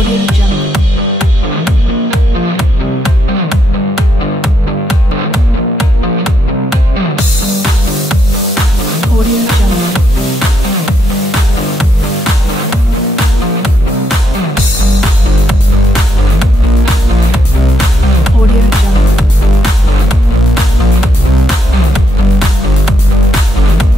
Audio